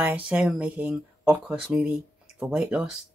Today I'm making okra smoothie for weight loss.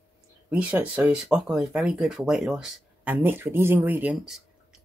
Research shows okra is very good for weight loss and mixed with these ingredients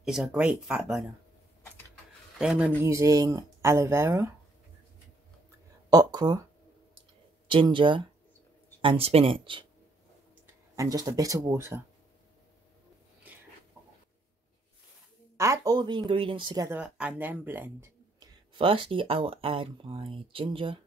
is a great fat burner. Then I'm going to be using aloe vera, okra, ginger and spinach and just a bit of water. Add all the ingredients together and then blend. Firstly, I will add my ginger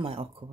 my okra.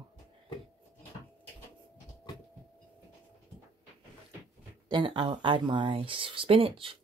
Then I'll add my spinach.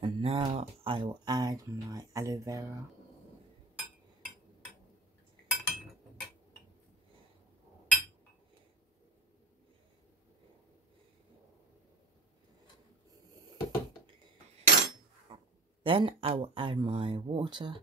And now I will add my aloe vera. Then I will add my water.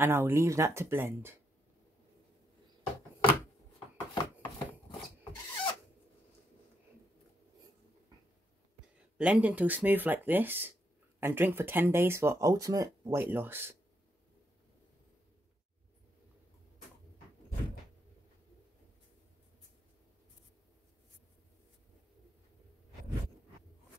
And I'll leave that to blend. Blend until smooth like this and drink for 10 days for ultimate weight loss.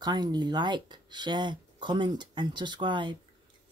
Kindly like, share, comment and subscribe.